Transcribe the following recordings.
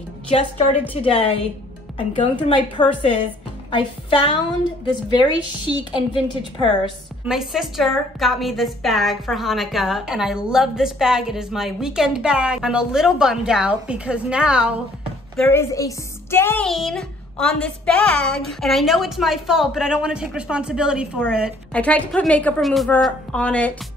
I just started today. I'm going through my purses. I found this very chic and vintage purse. My sister got me this bag for Hanukkah and I love this bag. It is my weekend bag. I'm a little bummed out because now there is a stain on this bag and I know it's my fault, but I don't wanna take responsibility for it. I tried to put makeup remover on it.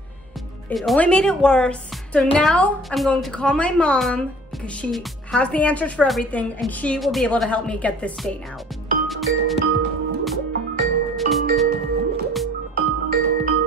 It only made it worse. So now I'm going to call my mom because she has the answers for everything and she will be able to help me get this stain out.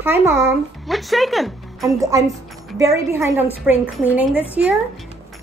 Hi mom. What's shaking? I'm, I'm very behind on spring cleaning this year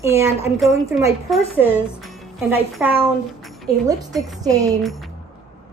and I'm going through my purses and I found a lipstick stain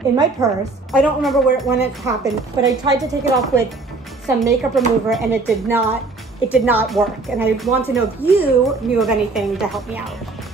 in my purse. I don't remember where when it happened, but I tried to take it off with some makeup remover and it did not it did not work. And I want to know if you knew of anything to help me out.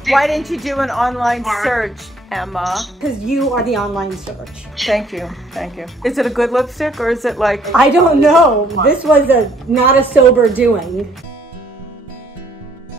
Why didn't you do an online search, Emma? Because you are the online search. Thank you, thank you. Is it a good lipstick or is it like? I don't know. This was a not a sober doing.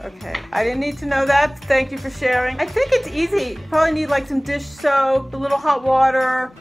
Okay, I didn't need to know that. Thank you for sharing. I think it's easy. Probably need like some dish soap, a little hot water,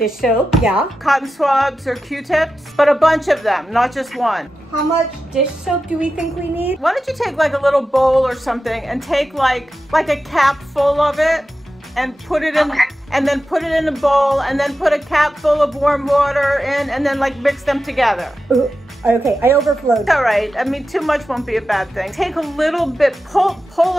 Dish soap, yeah. cotton swabs or Q-tips, but a bunch of them, not just one. How much dish soap do we think we need? Why don't you take like a little bowl or something and take like like a cap full of it and put it in and then put it in a bowl and then put a cap full of warm water in and then like mix them together. Ooh, okay, I overflowed. All right. I mean, too much won't be a bad thing. Take a little bit, pull pull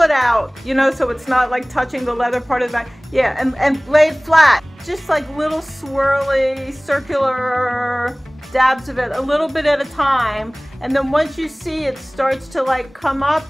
it out, you know, so it's not like touching the leather part of the back. Yeah, and, and lay it flat. Just like little swirly, circular dabs of it, a little bit at a time. And then once you see it starts to like come up,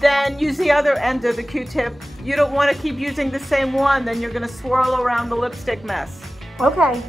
then use the other end of the Q-tip. You don't want to keep using the same one, then you're gonna swirl around the lipstick mess. Okay.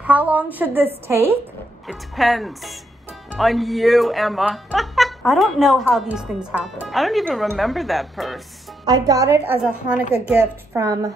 How long should this take? It depends on you, Emma. I don't know how these things happen. I don't even remember that purse. I got it as a Hanukkah gift from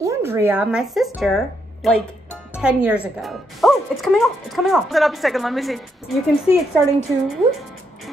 Andrea, my sister, like 10 years ago. Oh, it's coming off. It's coming off. Hold it up a second, let me see. You can see it's starting to. whoop.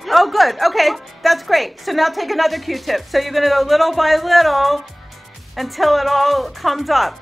Oh, good. Okay, that's great. So now take another Q-tip. So you're gonna go little by little until it all comes up.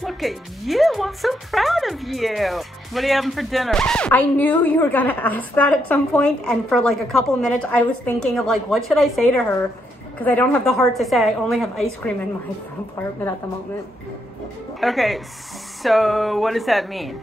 Look at you. I'm so proud of you. What are you having for dinner? I knew you were gonna ask that at some point, and for like a couple minutes, I was thinking of like, what should I say to her? Because I don't have the heart to say I only have ice cream in my apartment at the moment. Okay, so what does that mean?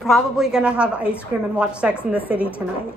Probably gonna have ice cream and watch Sex in the City tonight.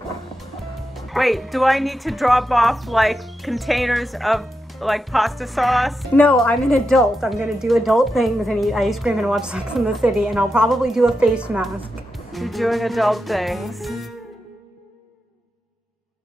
Wait, do I need to drop off like containers of like pasta sauce? No, I'm an adult. I'm gonna do adult things and eat ice cream and watch Sex in the City, and I'll probably do a face mask. You're doing adult things.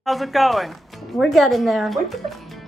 How's it going? We're getting there.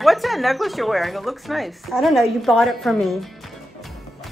What's that necklace you're wearing? It looks nice. I don't know, you bought it for me.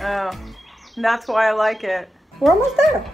Oh, that's why I like it. We're almost there.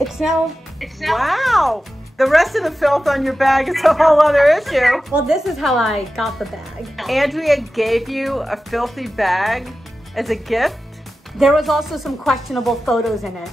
It's now. It's now, Wow. The rest of the filth on your bag is a whole other issue. well, this is how I got the bag. Andrea gave you a filthy bag as a gift There was also some questionable photos in it.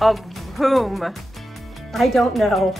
of whom? I don't know.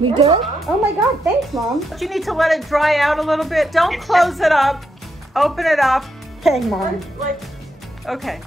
We good? Oh my god, thanks, Mom. You need to let it dry out a little bit. Don't close it up. Open it up. Hey, Mom. Like, okay.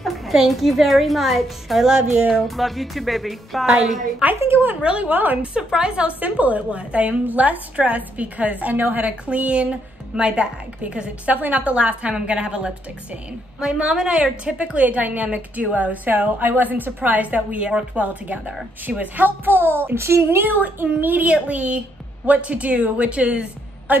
Okay. Thank you very much. I love you. Love you too, baby. Bye. I think it went really well. I'm surprised how simple it was. I am less stressed because I know how to clean my bag because it's definitely not the last time I'm gonna have a lipstick stain. My mom and I are typically a dynamic duo, so I wasn't surprised that we worked well together. She was helpful and she knew immediately what to do, which is a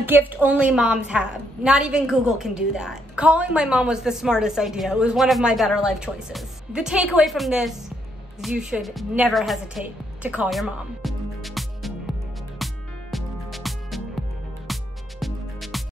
gift only moms have. Not even Google can do that. Calling my mom was the smartest idea. It was one of my better life choices. The takeaway from this is you should never hesitate to call your mom.